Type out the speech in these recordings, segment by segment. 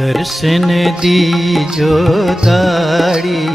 દર્શન દીજો તાળી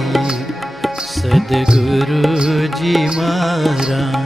સદગુરુજી મારા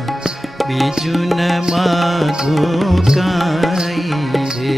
બીજું ન માગું કાંઈ રે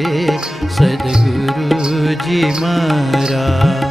સદગુરુજી મારા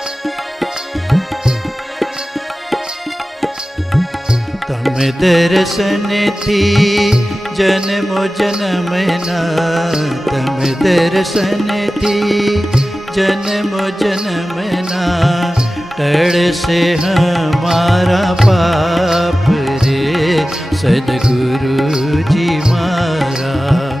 તમે દર્શનથી જન્મો જન્મના તમે દર્શનથી. જન્મો જન્મના ટળશે હમારા પાપ રે. સદગુરુજી મારા,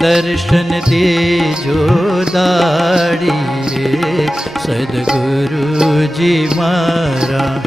દર્શન દેજો દાડી રે. સદગુરુજી મારા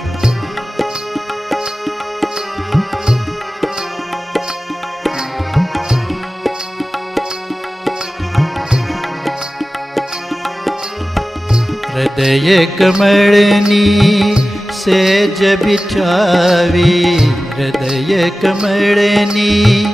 હૃદય કમળની સેજ બિછાવી, હૃદય કમળની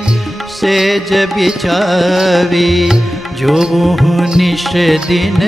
સેજ બિછાવી જોવું હું નિશ દિન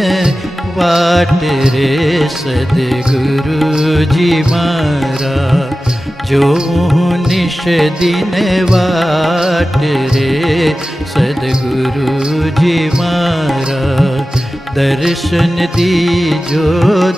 વાટ રે સદગુરુજી મારા. હું નિશ દિન વાટ રે સદગુરુજી મારા દર્શન દીજો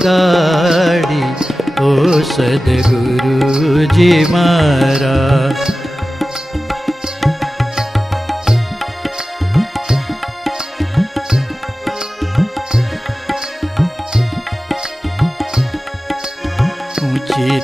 દાડી ઓ સદગુરુજી મારા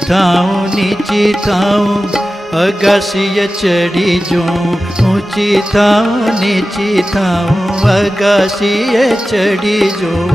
થાઉં નીચી થાઉં અગાસીએ ચડી જોઉં ઊંચી થાઉં નીચી થાઉં અગાસીએ ચડી જોઉં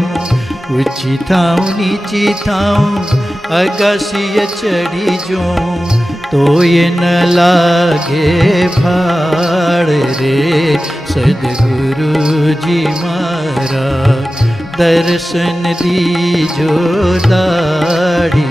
ઊંચી થાઉં નીચી થાઉં અગાસીએ ચડી જોઉં તોય ન લાગે ફાળ રે, સદગુરુજી મારા. दर्शन दीजो दाड़ी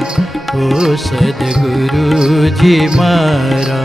ओ सदगुरु जी मारा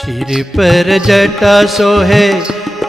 सिर पर जटा सोहे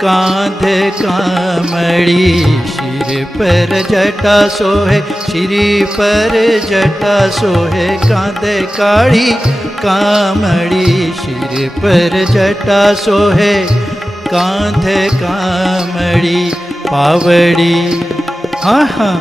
कांध कामड़ी। सिर पर जटा सोहे શ્રી પર જટા સોહે કાંધ કાળી, કામળી શિર પર જટા સોહે કાંધે કામળી પાવડી હા હા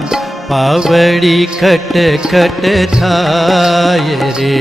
પાવડી ખટ ખટ થાય રે,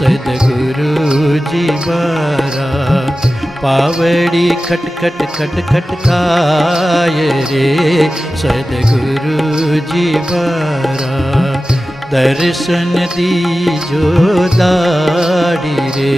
સદગુરુજી મારા. પાવડી ખટખટ ખટખટ ખટ ખટ થાય રે. સદગુરુજી મારા, દર્શન દીજો દાડી રે.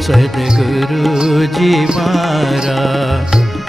સદગુરુજી મારા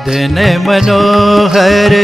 મદન મનોહર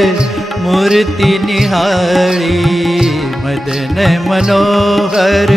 મૂર્તિ નિહાળી મદન મનોહર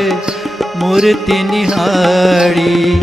મૂર્તિ નિહાળી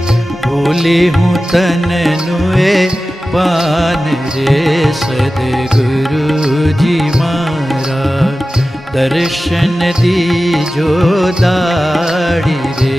ભોલી હું તનનું એ પાન રે સદગુરુજી મારા દર્શન દીજો દાડી રે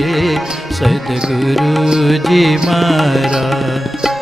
સદગુરુજી મારા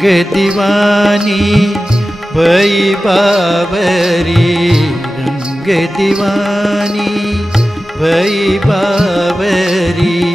રંગ દીવાની ભઈ બાવરી રંગ દીવાની ભઈ બાવરી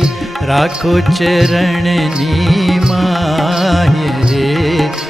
રાખો ચરણની માય રે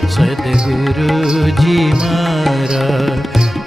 સદગુરુજી મારા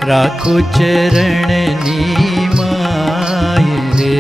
રાખો ચરણની માય રે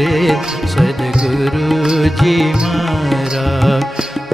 સદગુરુજી મારા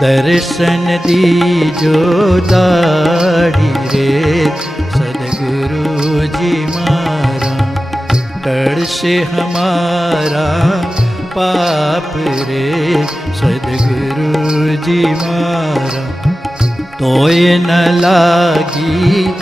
દર્શન દીજો દાડી રે. સદગુરુજી મારા, ટળશે હમારા પાપ રે. સદગુરુજી મારા, તોય ન લાગી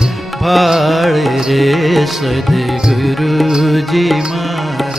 ભાળ રે. સદગુરુજી મારા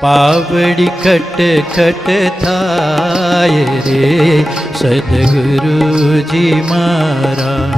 પાવડી ખટ ખટ થાય રે સદગુરુજી મારા.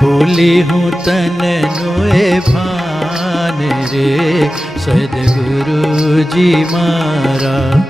ભૂલી હું તનનો એ ભાન રે સદગુરુજી મારા.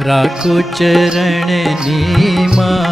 રાખું ચરણની માય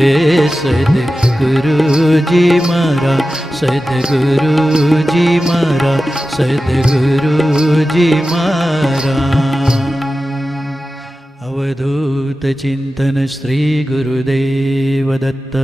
सद्य गुरुजी मारा सद्गुरुजी मारा सद्गुरुजी मारा अवधूतचिन्तनश्रीगुरुदेवदत्त